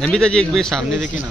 नमिता जी एक बार सामने देखी ना।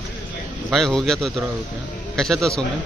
भाई हो गया तो थोड़ा हो गया। कैसा था शो में?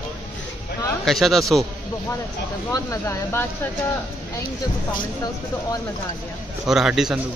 हाँ? कैसा था शो बहुत अच्छा था बहुत मज़ा आया। बादशाह का एंड जो परफॉर्मेंस था उसमें तो और मज़ा आ गया। और हार्डी संधू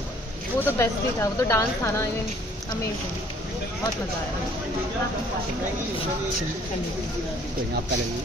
वो तो बेस्ट ही था वो तो डांस था ना आई मीन अमेजिंग बहुत मज़ा आया। आपका लेंगे।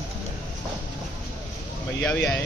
भैया भी आए।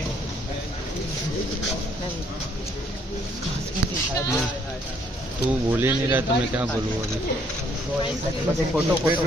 तू बोल ही नहीं रहा तो मैं क्या बोलूँ अभी? फ़ोटो फ़ोटो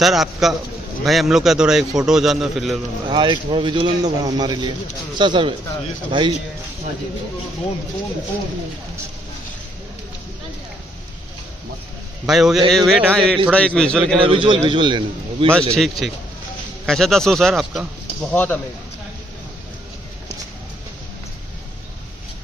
सर आपका भाई हम लोग का थोड़ा एक फ़ोटो हो जाए तो फिर ले लो। हाँ एक थोड़ा विजुअल दो हमारे लिए। सर सर भाई भाई हो गया ए, वेट हाँ वेट थोड़ा एक विजुअल के लिए विजुअल विजुअल लेने बस ठीक ठीक। कैसा था शो सर आपका? बहुत amazing